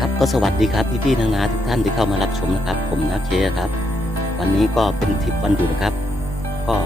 ครับก็สวัสดีครับพี่พี่นานาทุกท่านที่เข้ามารับชมนะครับ ผมนาเคครับ วันนี้ก็เป็นทริปวันหยุดนะครับ ก็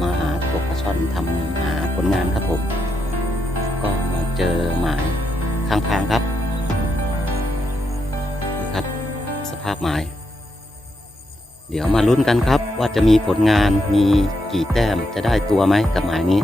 มาหาตกปลาช่อนทำหาผลงานครับผม ก็มาเจอหมายข้างทางครับนี่ครับ สภาพหมาย เดี๋ยวมาลุ้นกันครับ ว่าจะมีผลงานมีกี่แต้มจะได้ตัวไหมกับหมายนี้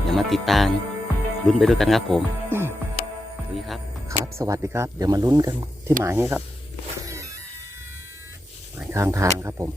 เดี๋ยวมาติดตามลุ้นไปด้วยกันครับผม ดีครับ ครับสวัสดีครับ เดี๋ยวมาลุ้นกันที่หมายนี้ครับ หมายข้างทางครับผม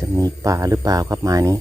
จะมีปลาหรือเปล่าครับไม้นี้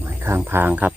ไม้ข้างทางครับ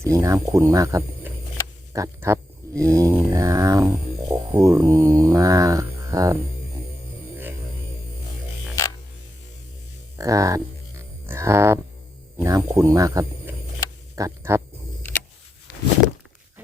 สีน้ำขุ่นมากครับ กัดครับสีน้ำขุ่นมากครับ กัดครับ น้ำขุ่นมากครับ กัดครับ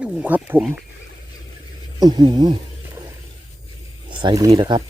ดูครับผม อือหือใส่ดีเลยครับ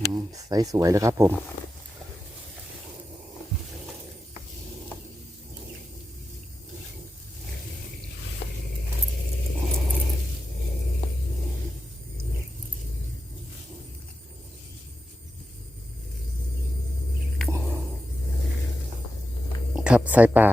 อืม ไซส์สวยเลยครับผม ครับไซส์ปลา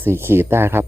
สี่ขีดได้ครับ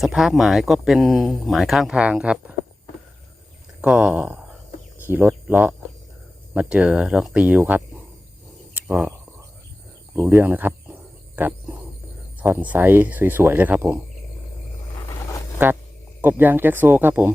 สภาพหมายก็เป็นหมายข้างทางครับ ก็ขี่รถเลาะมาเจอลองตีดูครับ ก็รู้เรื่องนะครับ กับท่อนไซส์สวยๆเลยครับผม กัดกบยางแจ็คโซครับผม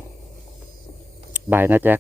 บายนะแจ็ค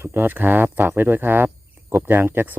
สุดยอดครับ ฝากไว้ด้วยครับ กบยางแจ็คโซ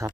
ครับ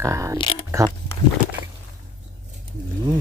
ขาดครับอืม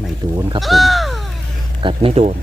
ไม่โดนครับผม กัดไม่โดน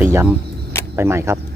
ตีย้ำไปใหม่ครับ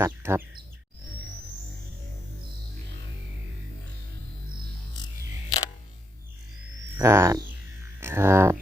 กัดครับ กัดครับ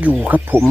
อยู่ครับผม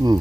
อืม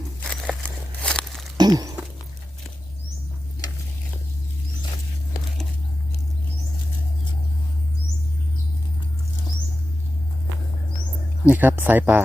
นี่ครับสายปลา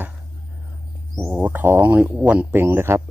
โอ้โหท้องนี่อ้วนเป่งเลยครับ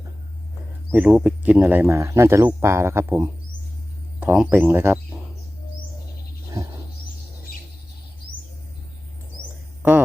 ไม่รู้ไปกินอะไรมา น่าจะลูกปลาแล้วครับ ผม ท้องเป่งเลยครับ ก็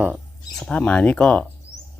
สภาพหมานี้ก็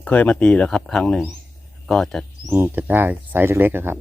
เคยมาตีแล้วครับ ครั้งหนึ่ง ก็จะมีจะได้ไซส์เล็กๆอะครับ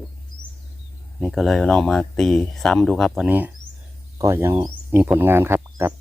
นี่ก็เลยลองมาตีซ้ำดูครับ วันนี้ ก็ยังมีผลงานครับกับ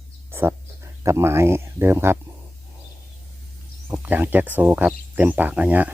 สัตว์กับหมายเดิมครับ กบยางแจ็คโซครับ เต็มปากอันเนี้ย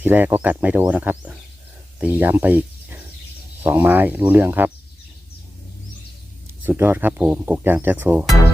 ทีแรกก็กัดไม่โดนนะครับ ตีย้ำไปอีกสองไม้รู้เรื่องครับ สุดยอดครับผมกบยางแจ็คโซ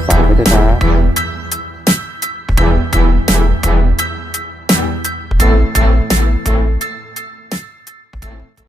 ฝากไว้ด้วยครับ